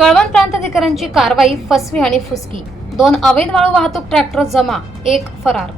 कळवण प्रांताधिकाऱ्यांची कारवाई फसवी आणि फुसकी. दोन अवैध वाळू वाहतूक ट्रॅक्टर जमा एक फरार.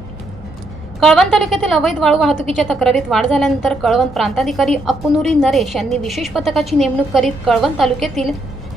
कळवण तालुक्यातील अवैध वाळू वाहतुकीच्या तक्रारीत वाढ झाल्यानंतर कळवण प्रांताधिकारी अपुनुरी नरेश यांनी विशेष पथकाची नेमणूक करीत कळवण तालुक्यातील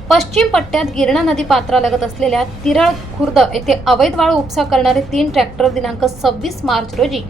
पश्चिम पट्ट्यात गिरणा नदी पात्रालगत असलेल्या तिरळ खुर्द येथे अवैध वाळू उपसा करणारे तीन ट्रॅक्टर दिनांक सव्वीस मार्च रोजी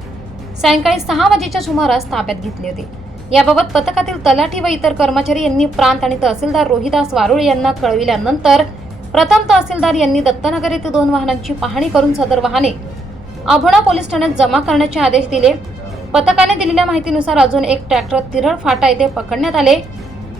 सायंकाळी सहा वाजेच्या सुमारास ताब्यात घेतले होते. याबाबत पथकातील तलाठी व इतर कर्मचारी यांनी प्रांत आणि तहसीलदार रोहिदास वारुळ यांना कळविल्यानंतर प्रथम तहसीलदार यांनी दत्तनगर येथे दोन वाहनांची पाहणी करून सदर वाहने अभोणा पोलीस ठाण्यात जमा करण्याचे आदेश दिले. पथकाने दिलेल्या माहितीनुसार अजून एक ट्रॅक्टर तिरळ फाटा येथे पकडण्यात आले.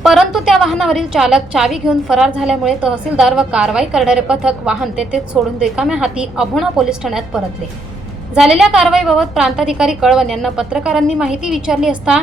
परंतु त्या वाहनावरील चालक चावी घेऊन फरार झाल्यामुळे तहसीलदार व कारवाई करणारे पथक वाहन तेथेच सोडून रिकाम्या हाती अभोणा पोलीस ठाण्यात परतले. झालेल्या कारवाईबाबत प्रांताधिकारी कळवण यांना पत्रकारांनी माहिती विचारली असता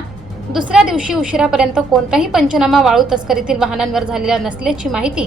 दुसऱ्या दिवशी उशिरापर्यंत कोणताही पंचनामा वाळू तस्करीतील वाहनांवर झालेला नसल्याची माहिती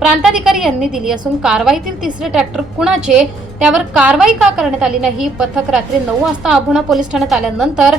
प्रांताधिकारी यांनी दिली असून कारवाईतील तिसरे ट्रॅक्टर कुणाचे त्यावर कारवाई का करण्यात आली नाही पथक रात्री नऊ वाजता अभुणा पोलीस ठाण्यात आल्यानंतर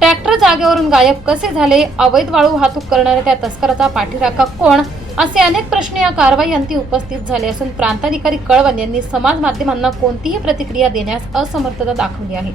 ट्रॅक्टर जागेवरून गायब कसे झाले अवैध वाळू वाहतूक करणाऱ्या त्या तस्कराचा पाठीराखा कोण असे अनेक प्रश्न या कारवाई अंती उपस्थित झाले असून प्रांताधिकारी कळवण यांनी समाज माध्यमांना कोणतीही प्रतिक्रिया देण्यास असमर्थता दाखवली आहे.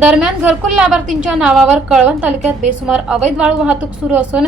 दरम्यान घरकुल लाभार्थींच्या नावावर कळवण तालुक्यात बेसुमार अवैध वाळू वाहतूक सुरू असून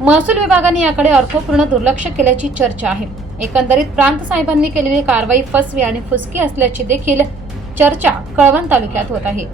महसूल विभागाने याकडे अर्थपूर्ण दुर्लक्ष केल्याची चर्चा आहे. एकंदरीत प्रांत साहेबांनी केलेली कारवाई फसवी आणि फुसकी असल्याची देखील चर्चा कळवण तालुक्यात होत आहे.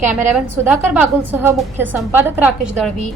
कॅमेरामॅन सुधाकर बागुलसह मुख्य संपादक राकेश दळवी